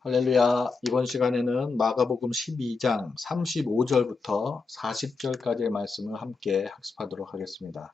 할렐루야. 이번 시간에는 마가복음 12장 35절부터 40절까지의 말씀을 함께 학습하도록 하겠습니다.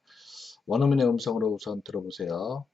원어민의 음성으로 우선 들어보세요.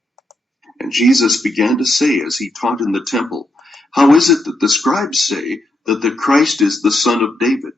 And Jesus began to say as he taught in the temple, How is it that the scribes say that the Christ is the son of David?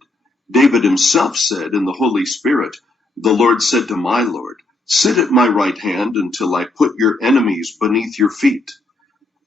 David himself said in the Holy Spirit, The Lord said to my Lord, Sit at my right hand until I put your enemies beneath your feet.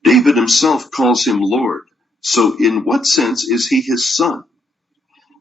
David himself calls him Lord. So in what sense is he his son?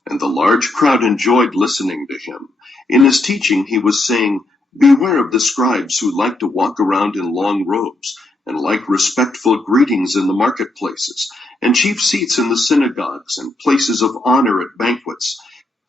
And the large crowd enjoyed listening to him. In his teaching, he was saying, Beware of the scribes who like to walk around in long robes, and like respectful greetings in the marketplaces, and chief seats in the synagogues, and places of honor at banquets,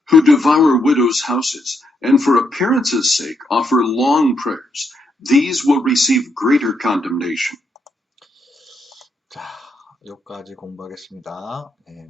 who devour widows' houses, and for appearance's sake offer long prayers. These will receive greater condemnation. 자, 여기까지 공부하겠습니다. 네,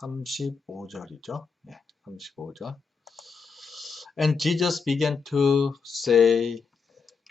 35절이죠. 네, 35절. And Jesus began to say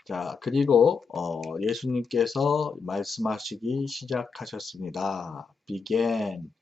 자, 그리고 어, 예수님께서 말씀하시기 시작하셨습니다. began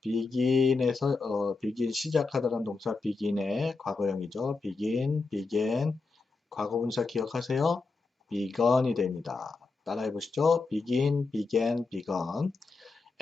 begin에서 어, begin 시작하다는 동사 begin의 과거형이죠. begin, began 과거분사 기억하세요? begun이 됩니다. 따라해 보시죠. begin, began, begun.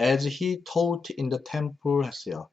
As he taught in the temple 했어요.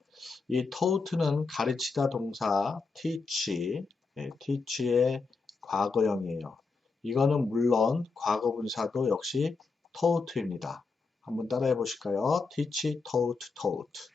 이 taught는 가르치다 동사 teach, 예, teach의 과거형이에요. 이거는 물론 과거분사도 역시 taught입니다. 한번 따라해 보실까요? teach, taught, taught.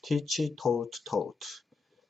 teach, taught, taught.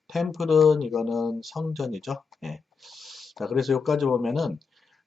temple은 이거는 성전이죠. 예. 자, 그래서 여기까지 보면은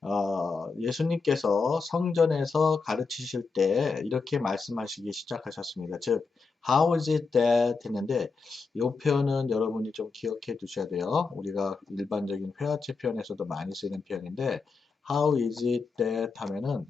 어, 예수님께서 성전에서 가르치실 때 이렇게 말씀하시기 시작하셨습니다. 즉, how is it that 했는데 이 표현은 여러분이 좀 기억해 두셔야 돼요. 우리가 일반적인 회화체 표현에서도 많이 쓰는 표현인데 how is it that 하면은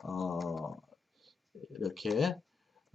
어, 이렇게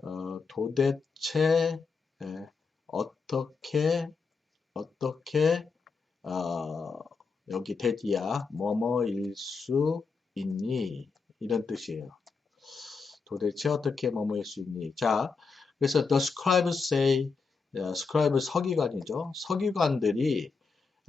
어, 도대체 예, 어떻게 어떻게 어, 여기 대디야 뭐뭐일 수 있니 이런 뜻이에요. 도대체 어떻게 뭐뭐일 수 있니? 자, 그래서 the scribes say, uh, scribe 서기관이죠. 서기관들이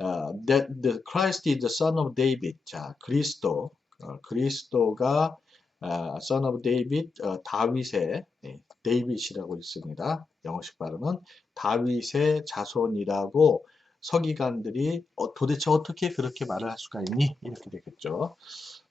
uh, that the Christ is the son of David. 자, 그리스도, 어, 그리스도가 uh, son of David, 어, 다윗의 네, 데이빗이라고 있습니다. 영어식 발음은 다윗의 자손이라고 서기관들이 어, 도대체 어떻게 그렇게 말을 할 수가 있니? 이렇게 되겠죠.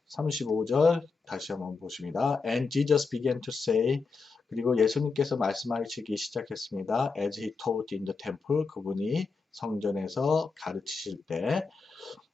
35절 다시 한번 보십니다. And Jesus began to say 그리고 예수님께서 말씀하시기 시작했습니다. As he taught in the temple 그분이 성전에서 가르치실 때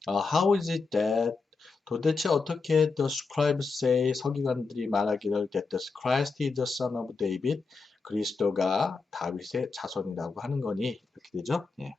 uh, How is it that 도대체 어떻게 the scribes say 서기관들이 말하기를 that the Christ is the son of David 그리스도가 다윗의 자손이라고 하는 거니 이렇게 되죠. 예.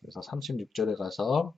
그래서 36절에 가서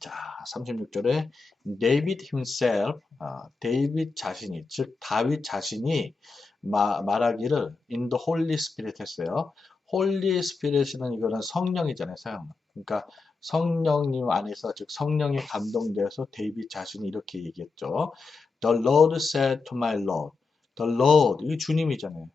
자 36절에 David himself 아, 데이빗 자신이 즉 다윗 자신이 마, 말하기를 in the Holy Spirit 했어요. Holy Spirit은 이거는 성령이잖아요. 성령. 그러니까 성령님 안에서 즉 성령에 감동되어서 데이빗 자신이 이렇게 얘기했죠. The Lord said to my Lord. The Lord 이 주님이잖아요.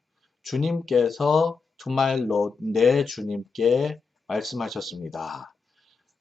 주님께서 to my Lord 내 주님께 말씀하셨습니다.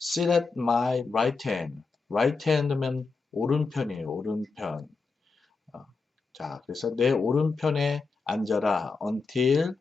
Sit at my right hand. right hand면 오른편이에요. 오른편. 어, 자, 그래서 내 오른편에 앉아라. until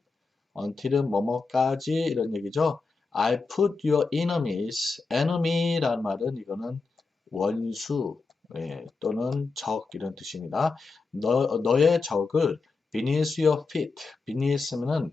until은 뭐뭐까지 이런 얘기죠. I put your enemies. enemy라는 말은 이거는 원수 예, 또는 적 이런 뜻입니다. 너, 너의 적을 beneath your feet. beneath는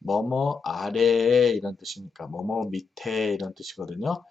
뭐뭐 아래에 이런 뜻이니까 뭐뭐 밑에 이런 뜻이거든요.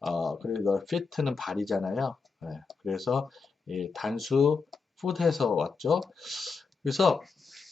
어, 그리고 fit는 발이잖아요. 네, 그래서 이 단수 foot에서 왔죠. 그래서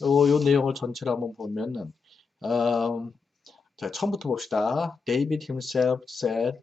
요, 요 내용을 전체로 한번 보면은 음, 자, 처음부터 봅시다. David himself said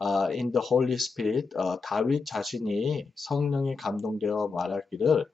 uh, in the Holy Spirit 어, 다윗 자신이 성령에 감동되어 말하기를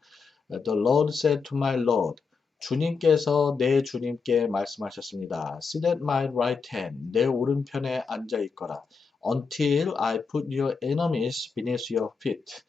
The Lord said to my Lord 주님께서 내 주님께 말씀하셨습니다. Sit at my right hand. 내 오른편에 앉아 있거라. Until I put your enemies beneath your feet.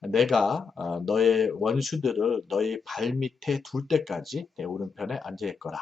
내가 어, 너의 원수들을 너의 발 밑에 둘 때까지 내 오른편에 앉아 있거라.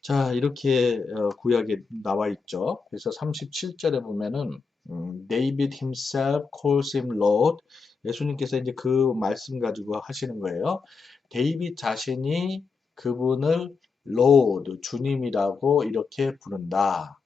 자, 이렇게 어, 구약에 나와 있죠. 그래서 37절에 보면은 음, David himself calls him Lord. 예수님께서 이제 그 말씀 가지고 하시는 거예요. 데이빗 자신이 그분을 Lord, 주님이라고 이렇게 부른다.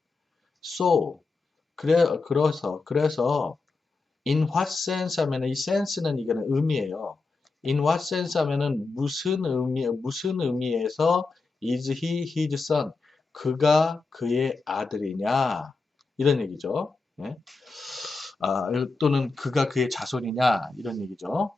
So, 그래, 그래서, 그래서, in what sense 하면은, 이 sense는 이거는 의미예요. in what sense 하면은, 무슨 의미, 무슨 의미에서 is he his son? 그가 그의 아들이냐? 이런 얘기죠. 예? 아, 또는 그가 그의 자손이냐? 이런 얘기죠.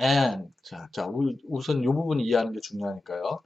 And, 자, 자, 우- 우선 이 부분 이해하는 게 중요하니까요.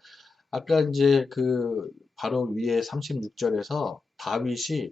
아까 이제 그 바로 위에 36절에서 다윗이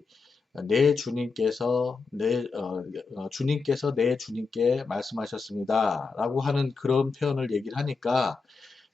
내 주님께서 내 어, 어, 주님께서 내 주님께 말씀하셨습니다라고 하는 그런 표현을 얘기를 하니까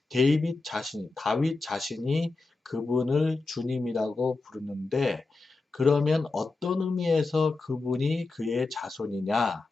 데이빗 자신 다윗 자신이 그분을 주님이라고 부르는데 그러면 어떤 의미에서 그분이 그의 자손이냐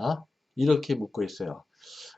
어? 이렇게 묻고 있어요.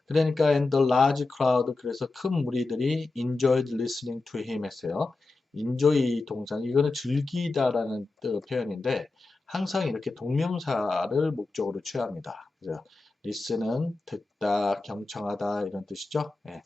그러니까 and the large crowd 그래서 큰 무리들이 enjoyed listening to him 했어요. enjoy 동사 이거는 즐기다라는 뜻 표현인데 항상 이렇게 동명사를 목적으로 취합니다. 그래서 listen은 듣다, 경청하다 이런 뜻이죠. 예.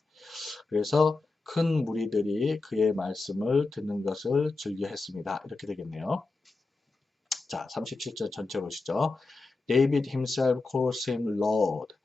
그래서 큰 무리들이 그의 말씀을 듣는 것을 즐겨했습니다. 이렇게 되겠네요. 자, 37절 전체 보시죠. David himself calls him Lord.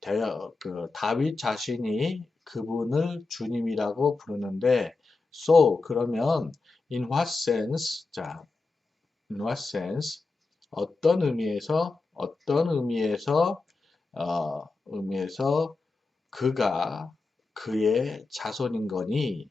대, 그 다윗 자신이 그분을 주님이라고 부르는데 so 그러면 in what sense 자 in what sense 어떤 의미에서 어떤 의미에서 어, 의미에서 그가 그의 자손인 거니?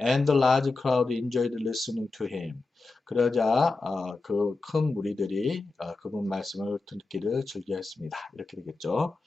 And the large crowd enjoyed listening to him. 그러자 어, 그큰 무리들이 어, 그분 말씀을 듣기를 즐겨했습니다. 이렇게 되겠죠.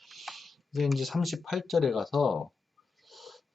이제 이제 38절에 가서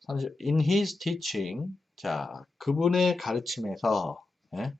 30, in his teaching 자 그분의 가르침에서 예?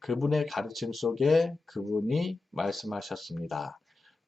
그분의 가르침 속에 그분이 말씀하셨습니다.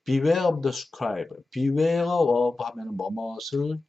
Beware of the scribe. Beware of 하면 뭐뭇을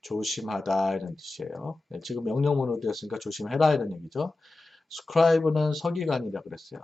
조심하다 이런 뜻이에요. 네, 지금 명령문으로 되었으니까 조심해라 이런 얘기죠. 스크라이브는 서기관이라 그랬어요.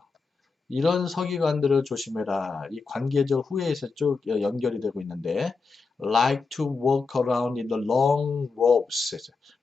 이런 서기관들을 조심해라. 이 관계적 후에서 쭉 연결이 되고 있는데 like to walk around in the long robes.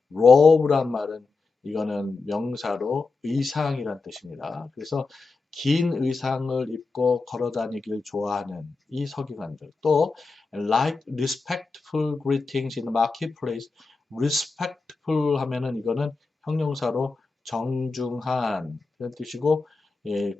robe란 말은 이거는 명사로 의상이란 뜻입니다. 그래서 긴 의상을 입고 걸어 다니길 좋아하는 이 서기관들. 또 like respectful greetings in the marketplace. respectful 하면은 이거는 형용사로 정중한 그런 뜻이고 예,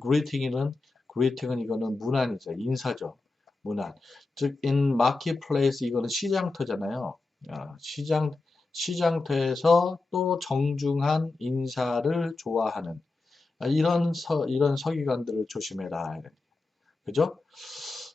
greeting은 greeting은 이거는 문안이죠. 인사죠. 문안. 즉 in marketplace 이거는 시장터잖아요. 아, 시장 시장터에서 또 정중한 인사를 좋아하는 아, 이런 서 이런 서기관들을 조심해라. 그죠?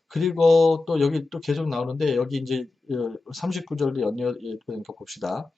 그리고 또 여기 또 계속 나오는데 여기 이제 39절도 연결 그러니까 봅시다.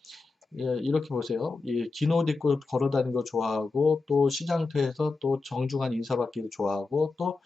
예, 이렇게 보세요. 이긴옷 입고 걸어 다니는 거 좋아하고 또 시장터에서 또 정중한 인사받기를 좋아하고 또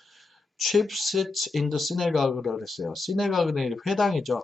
seats in the synagogu라고 그랬어요. synagogu는 회당이죠.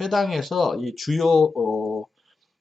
회당에서 이 주요 어,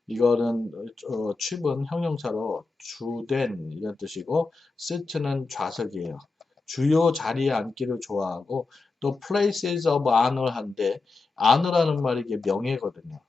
이거는 어, cheap은 형용사로 주된 이런 뜻이고 seat는 좌석이에요. 주요 자리에 앉기를 좋아하고 또 places of honor한데 honor라는 말이 이게 명예거든요.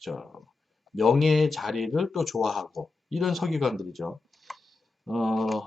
저 명예의 자리를 또 좋아하고 이런 서기관들이죠. 어,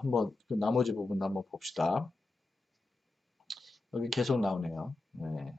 한번 그 나머지 부분 한번 봅시다. 여기 계속 나오네요. 네.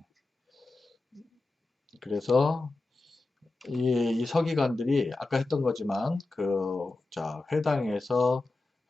그래서 이, 이 서기관들이 아까 했던 거지만 그 자, 회당에서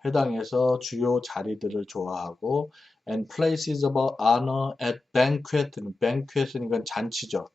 회당에서 주요 자리들을 좋아하고 and places of honor at banquet banquet은 이건 잔치죠.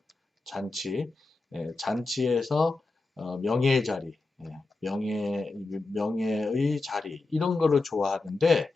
잔치. 예, 잔치에서 어, 명예의 자리, 예, 명예, 명예의 자리, 이런 거를 좋아하는데,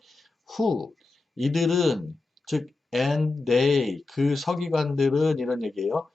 후, 이들은, 즉, and they, 그 서기관들은 이런 얘기예요.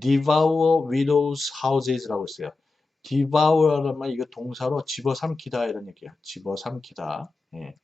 devour widows houses라고 있어요. devour라는 말, 이거 동사로 집어삼키다, 이런 얘기야. 집어삼키다. 예.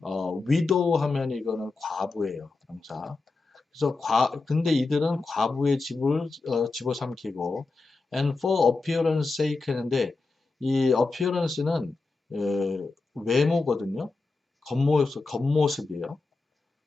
어, widow 하면 이거는 과부예요. 동사. 그래서 과 근데 이들은 과부의 집을 어, 집어삼키고 and for appearance sake 했는데 이 appearance는 어, 외모거든요. 겉모습 겉모습이에요.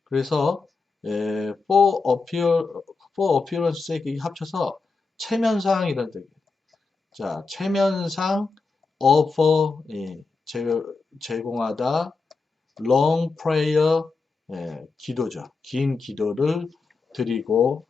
그래서 에, for appear for appearance sake 합쳐서 체면상 이런 뜻이에요. 자, 체면상 offer 예, 제, 제공하다 long prayer 예, 기도죠. 긴 기도를 드리고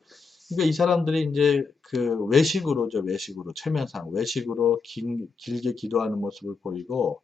그러니까 이 사람들이 이제 그 외식으로죠. 외식으로 체면상 외식으로 긴, 길게 기도하는 모습을 보이고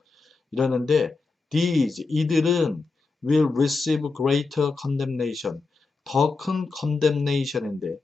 이러는데 these 이들은 will receive greater condemnation 더 큰 condemnation인데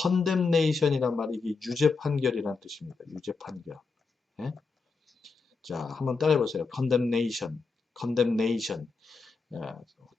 condemnation이란 말이 이게 유죄 판결이란 뜻입니다. 유죄 판결. 예? 자, 한번 따라해 보세요. condemnation, condemnation. 예,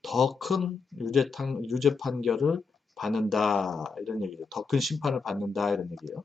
더큰 유죄, 유죄 판결을 받는다 이런 얘기죠. 더 큰 심판을 받는다 이런 얘기예요.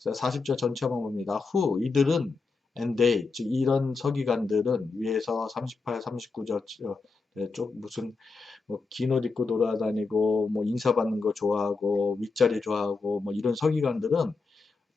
자, 40절 전체 한번 봅니다. 후 이들은 and they 즉 이런 서기관들은 위에서 38, 39절 네, 좀 무슨 뭐 긴 옷 입고 돌아다니고 뭐 인사받는 거 좋아하고 윗자리 좋아하고 뭐 이런 서기관들은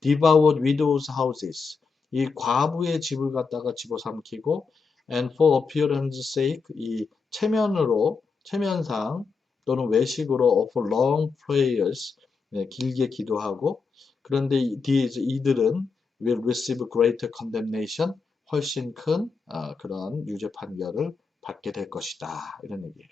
devoured widows houses 이 과부의 집을 갖다가 집어삼키고 and for appearance sake 이 체면으로 체면상 또는 외식으로 offer long prayers 네, 길게 기도하고 그런데 these 이들은 will receive greater condemnation 훨씬 큰 어, 그런 유죄 판결을 받게 될 것이다 이런 얘기예요.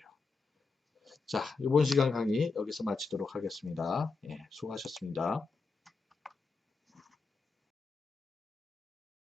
자 이번 시간 강의 여기서 마치도록 하겠습니다. 예, 수고하셨습니다.